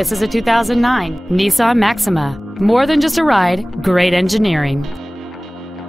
This is a 2009 Nissan Maxima. More than just a ride, great engineering.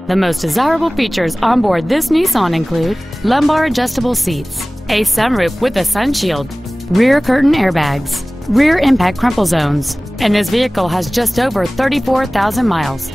The most desirable features on board this Nissan include lumbar adjustable seats, a sunroof with a sunshield, rear curtain airbags, rear impact crumple zones, and this vehicle has just over 34,000 miles.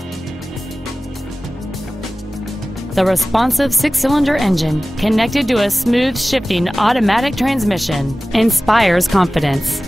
The responsive six-cylinder engine, connected to a smooth shifting automatic transmission, inspires confidence.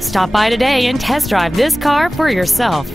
Stop by today and test drive this car for yourself.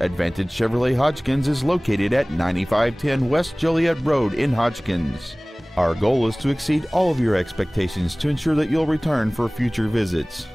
Advantage Chevrolet Hodgkins is located at 9510 West Joliet Road in Hodgkins. Our goal is to exceed all of your expectations to ensure that you'll return for future visits.